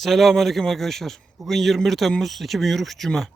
Selamünaleyküm arkadaşlar. Bugün 21 Temmuz 2023 Cuma.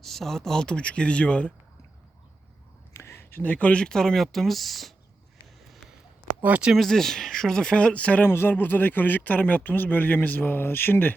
Saat 6.30-7 civarı. Şimdi ekolojik tarım yaptığımız bahçemizde şurada seramız var. Burada da ekolojik tarım yaptığımız bölgemiz var. Şimdi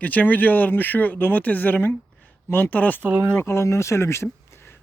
geçen videolarımda şu domateslerimin mantar hastalığına yakalandığını söylemiştim.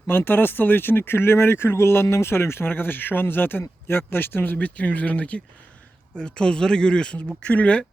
Mantar hastalığı için küllemeli kül kullandığımı söylemiştim arkadaşlar. Şu an zaten yaklaştığımız bitkinin üzerindeki tozları görüyorsunuz. Bu kül ve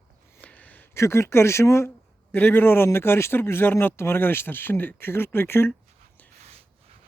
kükürt karışımı birebir oranını karıştırıp üzerine attım arkadaşlar. Şimdi kükürt ve kül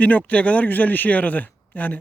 bir noktaya kadar güzel işe yaradı. Yani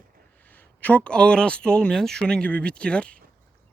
çok ağır hasta olmayan şunun gibi bitkiler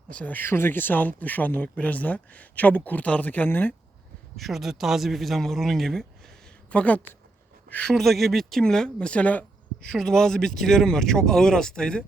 mesela şuradaki sağlıklı şu anda bak biraz daha çabuk kurtardı kendini. Şurada taze bir fidan var onun gibi. Fakat şuradaki bitkimle mesela şurada bazı bitkilerim var. Çok ağır hastaydı.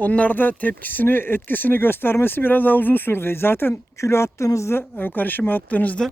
Onlarda tepkisini, etkisini göstermesi biraz daha uzun sürdü. Zaten külü attığınızda, o karışımı attığınızda